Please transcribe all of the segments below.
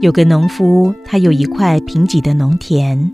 有个农夫，他有一块贫瘠的农田，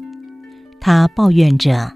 他抱怨着：“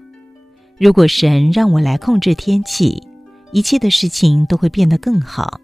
如果神让我来控制天气，一切的事情都会变得更好。”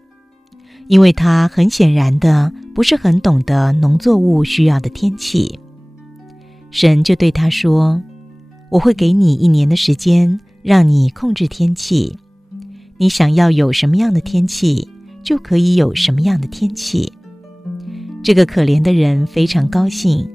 因为他很显然的不是很懂得农作物需要的天气。神就对他说：“我会给你一年的时间，让你控制天气。你想要有什么样的天气，就可以有什么样的天气。”这个可怜的人非常高兴，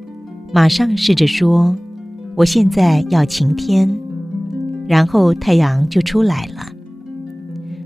马上试着说：“我现在要晴天。”然后太阳就出来了。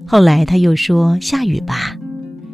后来他又说：“下雨吧。”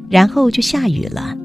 然后就下雨了。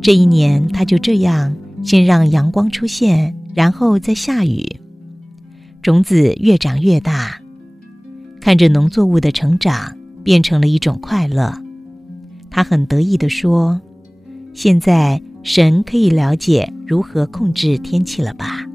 这一年他就这样，先让阳光出现，然后再下雨，种子越长越大，看着农作物的成长，变成了一种快乐。他很得意地说。现在神可以了解如何控制天气了吧？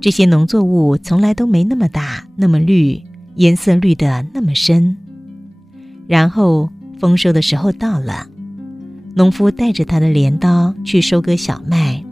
这些农作物从来都没那么大、那么绿，颜色绿的那么深。然后丰收的时候到了，农夫带着他的镰刀去收割小麦，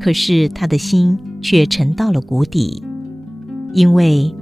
可是他的心却沉到了谷底，因为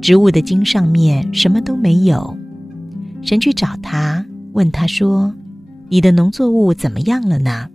植物的茎上面什么都没有。神去找他，问他说。你的农作物怎么样了呢？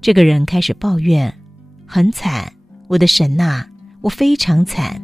这个人开始抱怨，很惨，我的神呐，我非常惨。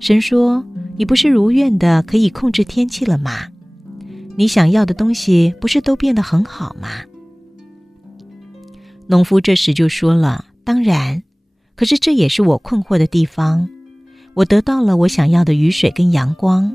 神说：“你不是如愿的可以控制天气了吗？你想要的东西不是都变得很好吗？”农夫这时就说了：“当然，可是这也是我困惑的地方。我得到了我想要的雨水跟阳光，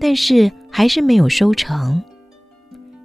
但是还是没有收成。”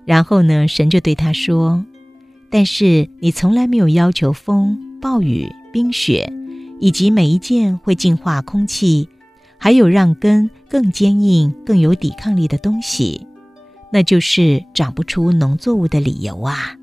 然后呢，神就对他说：“但是你从来没有要求风、暴雨、冰雪，以及每一件会净化空气，还有让根更坚硬、更有抵抗力的东西，那就是长不出农作物的理由啊！”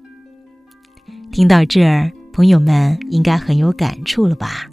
听到这儿，朋友们应该很有感触了吧？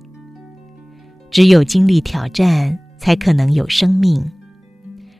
只有经历挑战，才可能有生命。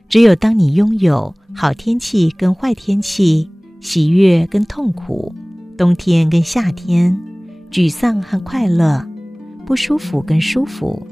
只有当你拥有好天气跟坏天气、喜悦跟痛苦、冬天跟夏天、沮丧和快乐、不舒服跟舒服，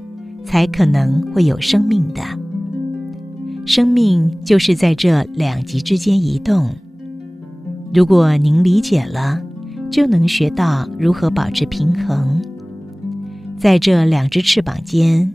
才可能会有生命的。生命就是在这两极之间移动。如果您理解了，就能学到如何保持平衡。在这两只翅膀间，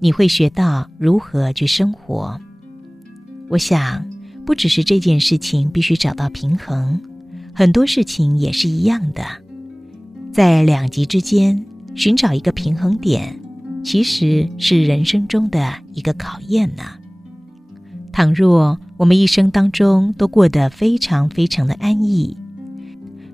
你会学到如何去生活。我想，不只是这件事情必须找到平衡，很多事情也是一样的。在两极之间寻找一个平衡点，其实是人生中的一个考验呢。倘若我们一生当中都过得非常非常的安逸，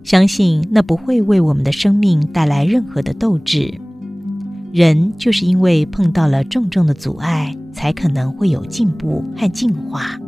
相信那不会为我们的生命带来任何的斗志。人就是因为碰到了重重的阻碍。才可能会有进步和进化，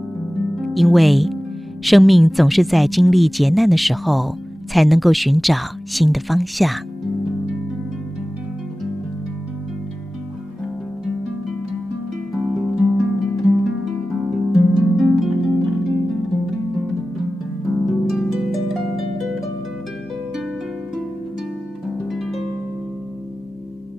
因为生命总是在经历劫难的时候，才能够寻找新的方向。